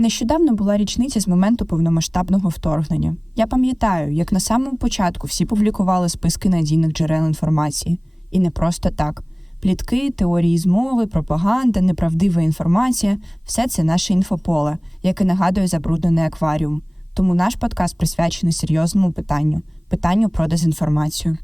Нещодавно була річниця з моменту повномасштабного вторгнення. Я пам'ятаю, як на самому початку всі публікували списки надійних джерел інформації. І не просто так. Плітки, теорії змови, пропаганда, неправдива інформація все це наше інфополе, яке нагадує забруднений акваріум. Тому наш подкаст присвячений серйозному питанню питанню про дезінформацію.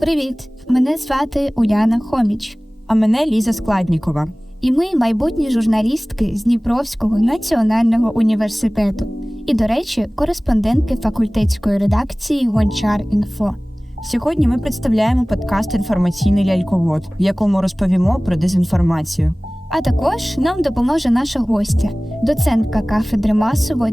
Привіт! Мене звати Уляна Хоміч, А мене Ліза Складнікова. І ми майбутні журналістки з Дніпровського національного університету. І, до речі, кореспондентки факультетської редакції Гончар Інфо. Сьогодні ми представляємо подкаст Інформаційний ляльковод, в якому розповімо про дезінформацію. А також нам допоможе наша гостя, доцентка кафедри масової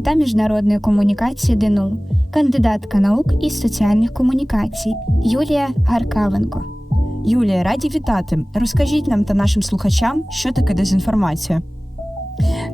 та міжнародної комунікації ДНУ, кандидатка наук із соціальних комунікацій Юлія Гаркавенко. Юлія, раді вітати. Розкажіть нам та нашим слухачам, що таке дезінформація.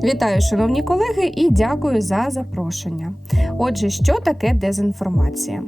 Вітаю, шановні колеги, і дякую за запрошення. Отже, що таке дезінформація?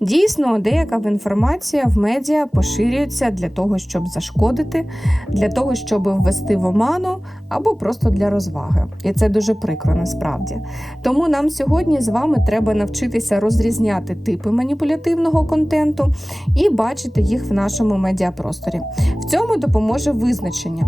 Дійсно, деяка інформація в медіа поширюється для того, щоб зашкодити, для того, щоб ввести в оману або просто для розваги. І це дуже прикро насправді. Тому нам сьогодні з вами треба навчитися розрізняти типи маніпулятивного контенту і бачити їх в нашому медіапросторі. В цьому допоможе визначення.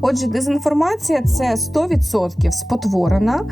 Отже, дезінформація це 100% спотворена,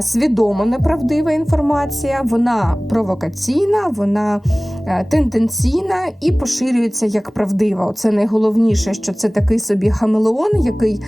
свідомо неправдива інформація, вона провокаційна, вона е, тенденційна і поширюється як правдива. Це найголовніше, що це такий собі хамелеон, який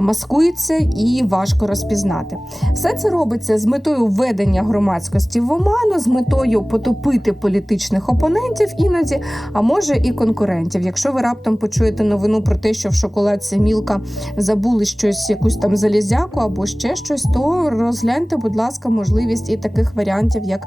маскується і важко розпізнати. Все це робиться з метою введення громадськості в оману, з метою потопити політичних опонентів іноді, а може і конкурентів. Якщо ви раптом почуєте новину про те, що в шоколадці мілка забули щось, якусь там залізяку або ще щось, то розгляньте, будь ласка, можливість і таких варіантів, як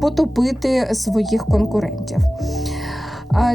потопити своїх конкурентів.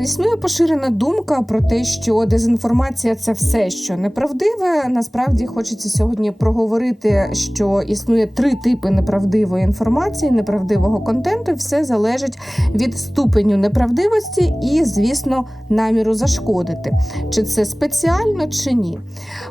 Існує поширена думка про те, що дезінформація це все, що неправдиве. Насправді хочеться сьогодні проговорити, що існує три типи неправдивої інформації, неправдивого контенту. Все залежить від ступеню неправдивості і, звісно, наміру зашкодити, чи це спеціально, чи ні.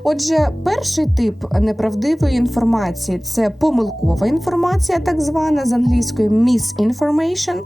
Отже, перший тип неправдивої інформації це помилкова інформація, так звана з англійської misinformation.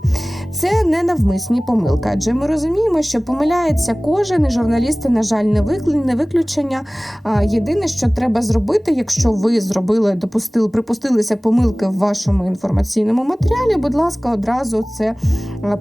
Це ненавмисні помилки, адже ми розуміємо, що помиляється кожен, і журналісти, на жаль, не не виключення. Єдине, що треба зробити, якщо ви зробили, допустили, припустилися помилки в вашому інформаційному матеріалі, будь ласка, одразу це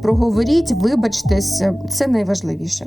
проговоріть, вибачтесь, це найважливіше.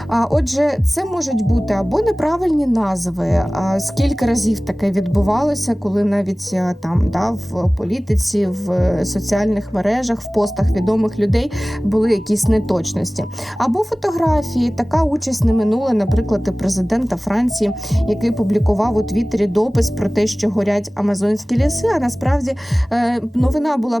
А, Отже, це можуть бути або неправильні назви. Скільки разів таке відбувалося, коли навіть там да, в політиці, в соціальних мережах, в постах відомих людей були якісь неточності. Або фотографії. Така участь не минула, наприклад, і президента Франції, який публікував у Твіттері допис про те, що горять амазонські ліси. А насправді е, новина була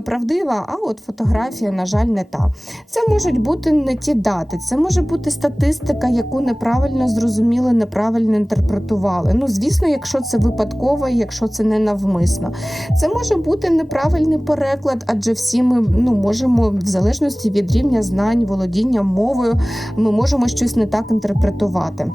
правдива, а от фотографія, на жаль, не та. Це можуть бути не ті дати, це може бути статистика, яку неправильно зрозуміли, неправильно інтерпретували. Ну, звісно, якщо це випадково, якщо це не навмисно. Це може бути неправильний переклад, адже всі ми ну, можемо, в залежності від рівня знань, володіння мовою, ми можемо щось не так інтерпретувати.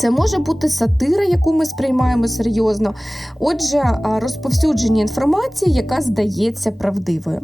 Це може бути сатира, яку ми сприймаємо серйозно. Отже, розповсюдження інформації, яка здається правдивою.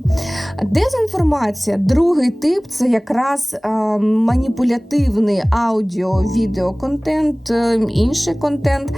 Дезінформація, другий тип це якраз маніпулятивний аудіо-відеоконтент, е, інший контент,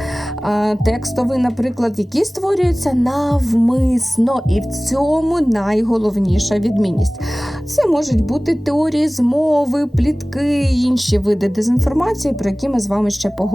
текстовий, наприклад, який створюється навмисно, і в цьому найголовніша відмінність. Це можуть бути теорії змови, плітки, інші види дезінформації, про які ми з вами ще поговоримо.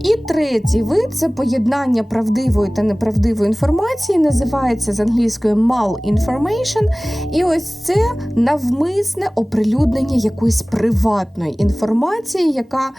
І третій вид це поєднання правдивої та неправдивої інформації, називається з англійської malinformation. І ось це навмисне оприлюднення якоїсь приватної інформації, яка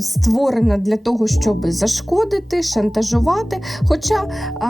створена для того, щоб зашкодити, шантажувати. Хоча, е,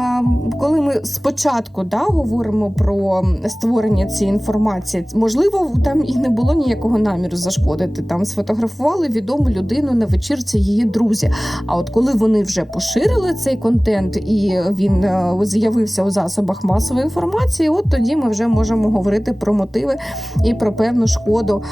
коли ми спочатку да, говоримо про створення цієї інформації, можливо, там і не було ніякого наміру зашкодити. Там сфотографували відому людину на вечірці її друзі. А от коли вони вже поширили цей контент і він е, з'явився у засобах масової інформації, от тоді ми вже можемо говорити про мотиви і про певну шкоду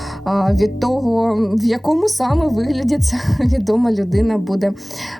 від того, в якому саме вигляді ця відома людина буде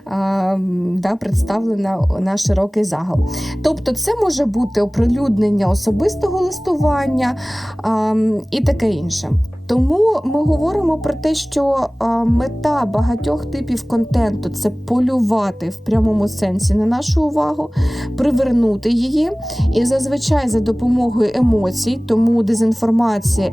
а, да, представлена на широкий загал. Тобто, це може бути оприлюднення особистого листування а, і таке інше. Тому ми говоримо про те, що мета багатьох типів контенту це полювати в прямому сенсі на нашу увагу, привернути її, і зазвичай за допомогою емоцій, тому дезінформація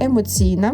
емоційна.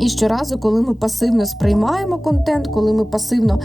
І щоразу, коли ми пасивно сприймаємо контент, коли ми пасивно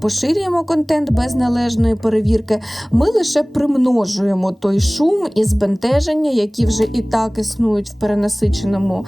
поширюємо контент без належної перевірки, ми лише примножуємо той шум і збентеження, які вже і так існують в перенасиченому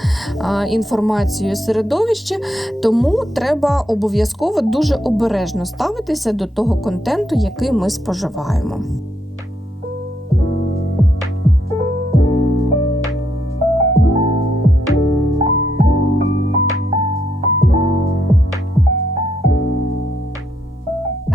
інформацією середовищі. Тому треба обов'язково дуже обережно ставитися до того контенту, який ми споживаємо.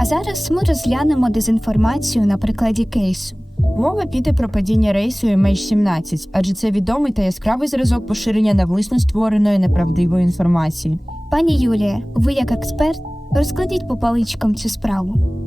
А зараз ми розглянемо дезінформацію на прикладі кейсу. Мова піде про падіння рейсу MH17, адже це відомий та яскравий зразок поширення навмисно створеної неправдивої інформації. Пані Юлія, ви як експерт, розкладіть по паличкам цю справу.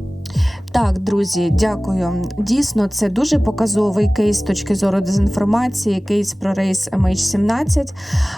Так, друзі, дякую. Дійсно, це дуже показовий кейс з точки зору дезінформації, кейс про рейс MH17.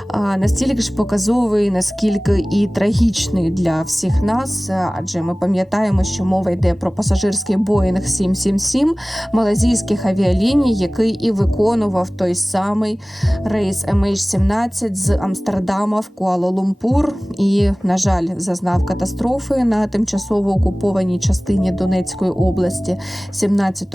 А, Настільки ж показовий, наскільки і трагічний для всіх нас, адже ми пам'ятаємо, що мова йде про пасажирський Boeing 777 малазійських авіаліній, який і виконував той самий рейс MH17 з Амстердама в Куала-Лумпур. І, на жаль, зазнав катастрофи на тимчасово окупованій частині Донецької області 17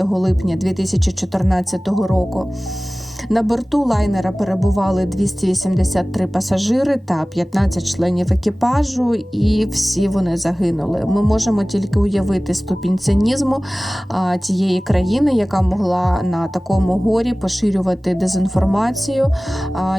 липня 2014 року. На борту лайнера перебували 283 пасажири та 15 членів екіпажу, і всі вони загинули. Ми можемо тільки уявити ступінь цинізму тієї країни, яка могла на такому горі поширювати дезінформацію,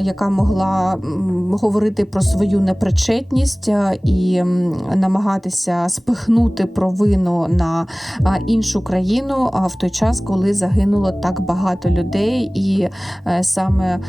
яка могла говорити про свою непричетність і намагатися спихнути провину на іншу країну в той час, коли загинуло так багато людей і саме,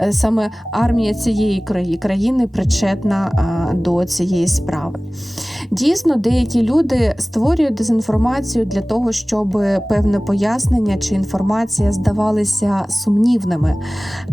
е, саме армія цієї краї- країни причетна до цієї справи. Дійсно, деякі люди створюють дезінформацію для того, щоб певне пояснення чи інформація здавалися сумнівними,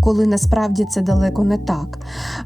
коли насправді це далеко не так.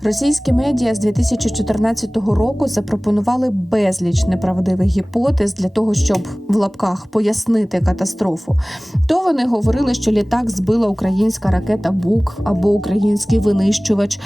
Російські медіа з 2014 року запропонували безліч неправдивих гіпотез для того, щоб в лапках пояснити катастрофу. То вони говорили, що літак збила українська ракета Бук або український винищувач.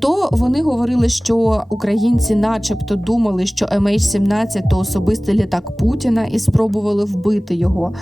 То вони говорили, що українці, начебто, думали, що MH17 то особистий літак Путіна і спробували вбити його.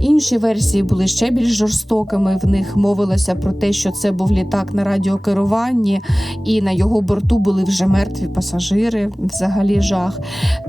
Інші версії були ще більш жорстокими. В них мовилося про те, що це був літак на радіокеруванні, і на його борту були вже мертві пасажири. Взагалі жах.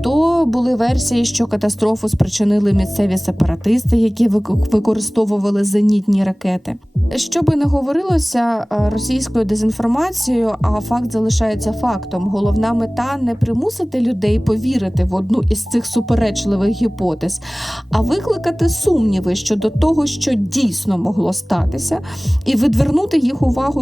То були версії, що катастрофу спричинили місцеві сепаратисти, які використовували зенітні ракети. Що би не говорилося е, російською дезінформацією, а факт залишається фактом. Головна мета не примусити людей повірити в одну із цих суперечливих гіпотез, а викликати сумніви щодо того, що дійсно могло статися, і відвернути їх увагу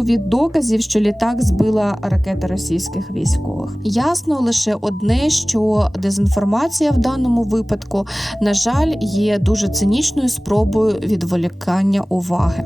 від доказів, що літак збила ракета російських військових. Ясно лише одне, що дезінформація в даному випадку, на жаль, є дуже цинічною спробою відволікання уваги.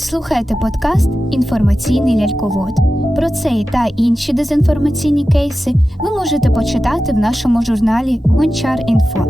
Слухаєте подкаст Інформаційний ляльковод. Про цей та інші дезінформаційні кейси ви можете почитати в нашому журналі Гончар Інфо.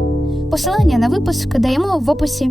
Посилання на випуск даємо в описі.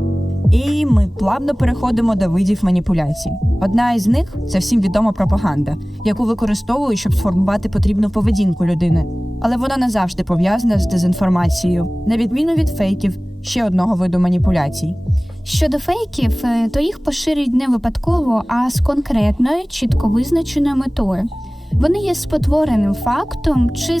І ми плавно переходимо до видів маніпуляцій. Одна із них це всім відома пропаганда, яку використовують, щоб сформувати потрібну поведінку людини. Але вона не завжди пов'язана з дезінформацією, на відміну від фейків, ще одного виду маніпуляцій. Щодо фейків, е, то їх поширюють не випадково, а з конкретною, чітко визначеною метою. Вони є спотвореним фактом чи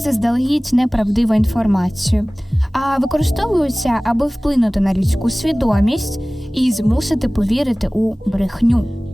заздалегідь неправдивою інформацією, а використовуються, аби вплинути на людську свідомість і змусити повірити у брехню.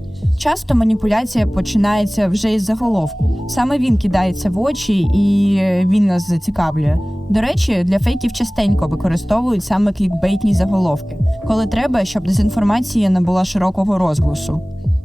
Часто маніпуляція починається вже із заголовку. Саме він кидається в очі і він нас зацікавлює. До речі, для фейків частенько використовують саме клікбейтні заголовки, коли треба, щоб дезінформація набула широкого розголосу.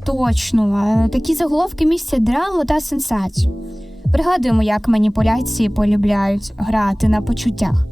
Точно, е, такі заголовки містять драму та сенсацію. Пригадуємо, як маніпуляції полюбляють грати на почуттях.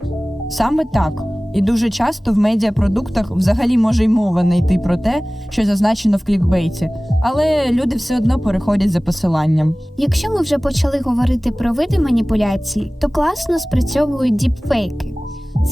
Саме так. І дуже часто в медіапродуктах взагалі може й мова не йти про те, що зазначено в клікбейті, але люди все одно переходять за посиланням. Якщо ми вже почали говорити про види маніпуляцій, то класно спрацьовують діпфейки.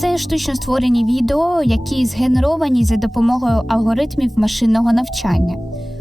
Це штучно створені відео, які згенеровані за допомогою алгоритмів машинного навчання.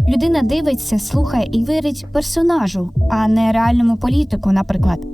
Людина дивиться, слухає і вірить персонажу, а не реальному політику, наприклад.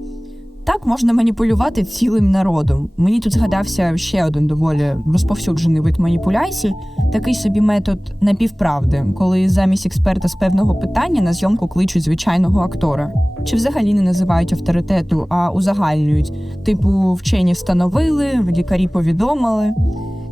Так можна маніпулювати цілим народом. Мені тут згадався ще один доволі розповсюджений вид маніпуляцій, такий собі метод напівправди, коли замість експерта з певного питання на зйомку кличуть звичайного актора. Чи взагалі не називають авторитету, а узагальнюють. Типу, вчені встановили, лікарі повідомили.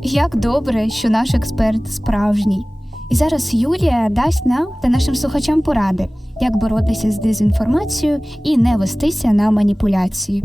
Як добре, що наш експерт справжній. І зараз Юлія дасть нам та нашим слухачам поради, як боротися з дезінформацією і не вестися на маніпуляції.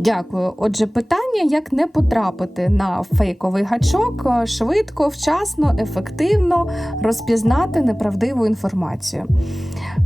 Дякую. Отже, питання: як не потрапити на фейковий гачок е, швидко, вчасно, ефективно розпізнати неправдиву інформацію.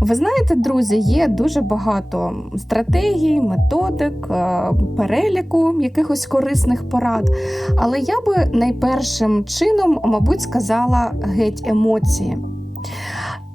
Ви знаєте, друзі, є дуже багато стратегій, методик, е, переліку якихось корисних порад. Але я би найпершим чином, мабуть, сказала геть емоції.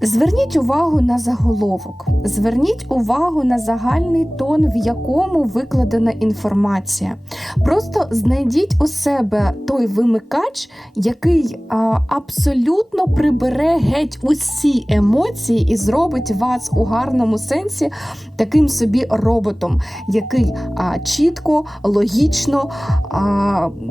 Зверніть увагу на заголовок, зверніть увагу на загальний тон, в якому викладена інформація. Просто знайдіть у себе той вимикач, який а, абсолютно прибере геть усі емоції і зробить вас у гарному сенсі таким собі роботом, який а, чітко, логічно а,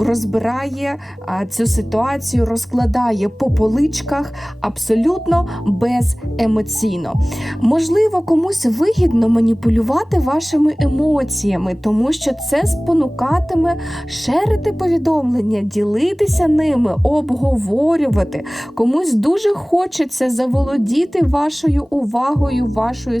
розбирає а, цю ситуацію, розкладає по поличках абсолютно беземоційно. Можливо, комусь вигідно маніпулювати вашими емоціями, тому що це спонукатиме шерити повідомлення, ділитися ними, обговорювати. Комусь дуже хочеться заволодіти вашою увагою, вашою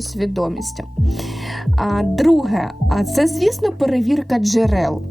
свідомістю. А друге, а це, звісно, перевірка джерел.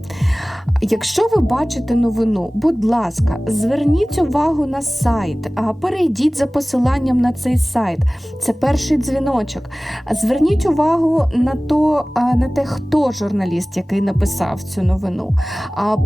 Якщо ви бачите новину, будь ласка, зверніть увагу на сайт, перейдіть за посиланням на цей сайт. Це перший дзвіночок. Зверніть увагу на то, на те, хто журналіст, який написав цю новину.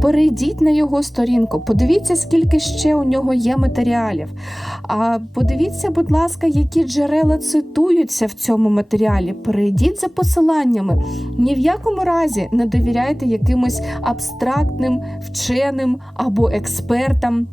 Перейдіть на його сторінку, подивіться, скільки ще у нього є матеріалів. Подивіться, будь ласка, які джерела цитуються в цьому матеріалі. Перейдіть за посиланнями. Ні в якому разі не довіряйте якимось абстрактним вченим або експертам.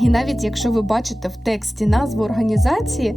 І навіть якщо ви бачите в тексті назву організації,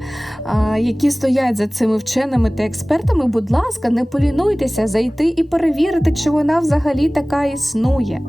які стоять за цими вченими та експертами, будь ласка, не полінуйтеся зайти і перевірити, чи вона взагалі така існує.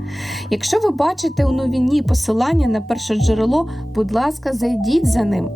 Якщо ви бачите у новині посилання на перше джерело, будь ласка, зайдіть за ним.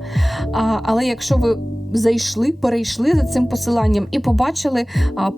Але якщо ви Зайшли, перейшли за цим посиланням і побачили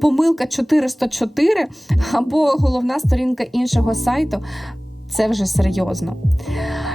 помилка 404 або головна сторінка іншого сайту. Це вже серйозно.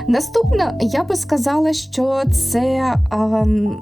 Наступне, я би сказала, що це ем,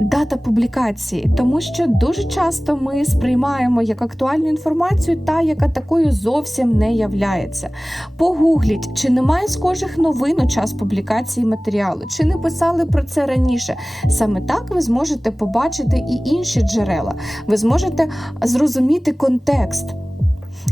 дата публікації, тому що дуже часто ми сприймаємо як актуальну інформацію, та яка такою зовсім не являється. Погугліть, чи немає схожих новин у час публікації матеріалу, чи не писали про це раніше. Саме так ви зможете побачити і інші джерела. Ви зможете зрозуміти контекст.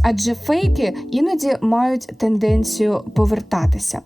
Адже фейки іноді мають тенденцію повертатися.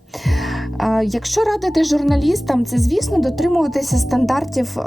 Якщо радити журналістам, це звісно дотримуватися стандартів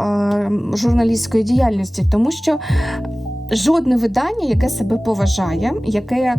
журналістської діяльності, тому що. Жодне видання, яке себе поважає, яке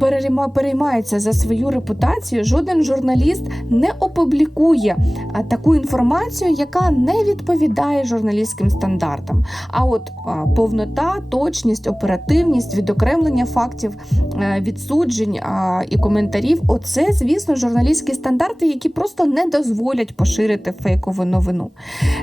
перейма- переймається за свою репутацію, жоден журналіст не опублікує таку інформацію, яка не відповідає журналістським стандартам. А от повнота, точність, оперативність, відокремлення фактів, е, відсуджень і коментарів оце, звісно, журналістські стандарти, які просто не дозволять поширити фейкову новину.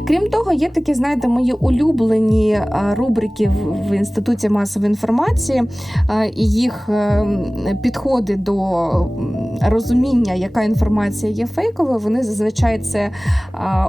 Крім того, є такі, знаєте, мої улюблені рубрики в інституті інституті масової інформації е, і їх е, підходи до розуміння, яка інформація є фейковою, вони зазвичай це е,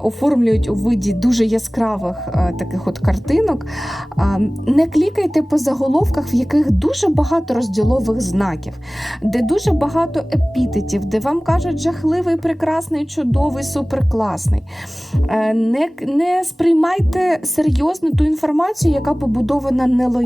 оформлюють у виді дуже яскравих таких от картинок. Не клікайте по заголовках, в яких дуже багато розділових знаків, де дуже багато епітетів, де вам кажуть жахливий, прекрасний, чудовий, суперкласний. Не, не сприймайте серйозно ту інформацію, яка побудована нелогічно.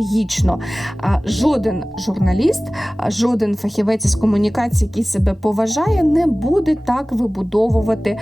А Жоден журналіст, жоден фахівець із комунікації, який себе поважає, не буде так вибудовувати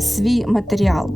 свій матеріал.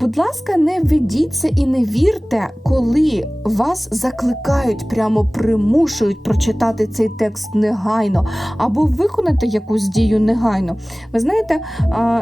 Будь ласка, не ведіться і не вірте, коли вас закликають, прямо примушують прочитати цей текст негайно або виконати якусь дію негайно. Ви знаєте,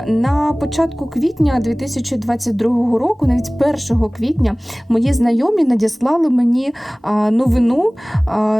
на початку квітня 2022 року, навіть 1 квітня, мої знайомі надіслали мені новину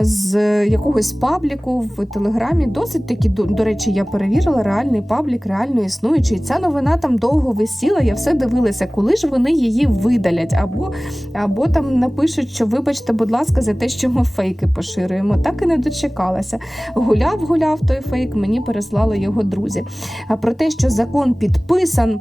з якогось пабліку в телеграмі. Досить таки, до, речі, я перевірила реальний паблік, реально існуючий. Ця новина там довго висіла. Я все дивилася, коли ж вони її видалять, або, або там напишуть, що вибачте, будь ласка, за те, що ми фейки поширюємо. Так і не дочекалася. Гуляв, гуляв той фейк, мені переслали його друзі. А про те, що закон підписан.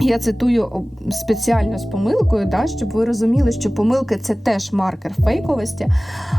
Я цитую спеціально з помилкою, да, щоб ви розуміли, що помилки це теж маркер фейковості.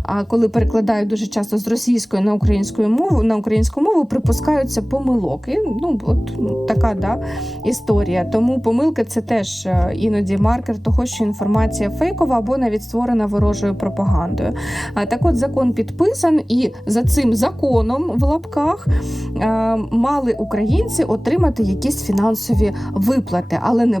А коли перекладають дуже часто з російської на українську мову, на українську мову припускаються помилок. І, ну, от ну, така да, історія. Тому помилки це теж е, іноді маркер того, що інформація фейкова або навіть створена ворожою пропагандою. А так от закон підписан, і за цим законом в лапках е, мали українці отримати якісь фінансові виплати, але не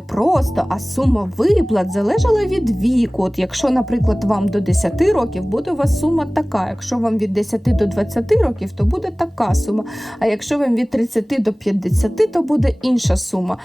просто, а сума виплат залежала від віку. От якщо, наприклад, вам до 10 років буде у вас сума така. Якщо вам від 10 до 20 років, то буде така сума. А якщо вам від 30 до 50, то буде інша сума.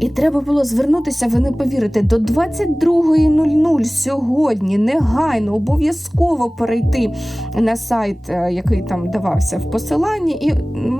І треба було звернутися, ви не повірите, до 22.00 сьогодні негайно обов'язково перейти на сайт, е, який там давався в посиланні, і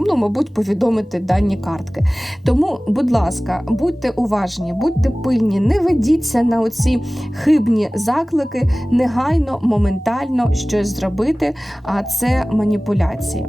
ну, мабуть, повідомити дані картки. Тому, будь ласка, будьте уважні, будьте пильні, не ведіться на оці хибні заклики, негайно, моментально щось зробити, а це маніпуляції.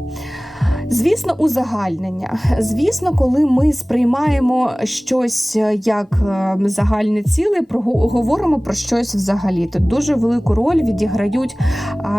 Звісно, узагальнення. Звісно, коли ми сприймаємо щось е, як е, загальне ціле, говоримо про щось взагалі. Тут дуже велику роль відіграють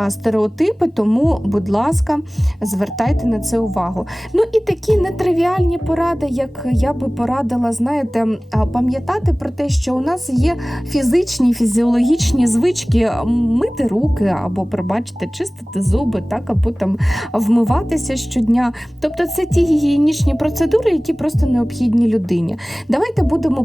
стереотипи, тому, будь ласка, звертайте на це увагу. Ну і такі нетривіальні поради, як я би порадила, знаєте, пам'ятати про те, що у нас є фізичні, фізіологічні звички мити руки або, пробачте, чистити зуби, так, або там вмиватися щодня. Тобто це ті гігієнічні процедури, які просто необхідні людині. Давайте будемо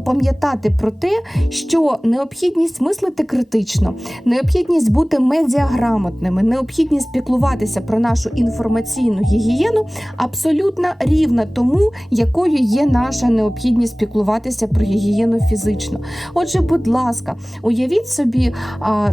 пам'ятати про те, що необхідність мислити критично, необхідність бути медіаграмотними, необхідність піклуватися про нашу інформаційну гігієну абсолютно рівна тому, якою є наша необхідність піклуватися про гігієну фізично. Отже, будь ласка, уявіть собі,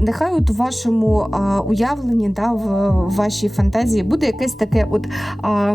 нехай от у вашому уявленні, да, в, вашій фантазії буде якесь таке от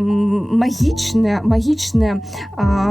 магічне, магічне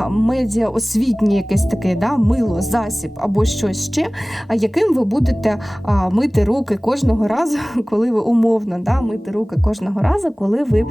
медіаосвітнє якесь таке да, мило, засіб або щось ще, яким ви будете мити руки кожного разу, коли ви умовно да, мити руки кожного разу, коли ви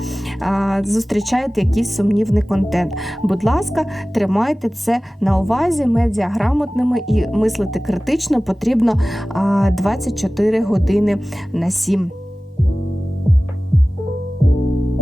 зустрічаєте якийсь сумнівний контент. Будь ласка, тримайте це на увазі, медіаграмотними і мислити критично потрібно а, 24 години на 7.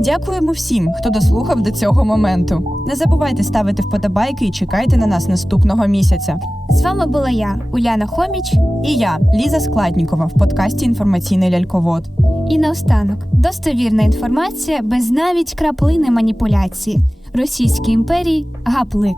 Дякуємо всім, хто дослухав до цього моменту. Не забувайте ставити вподобайки і чекайте на нас наступного місяця. З вами була я, Уляна Хоміч. І я, Ліза Складнікова, в подкасті Інформаційний ляльковод. І наостанок достовірна інформація без навіть краплини маніпуляції. Російській імперії гаплик.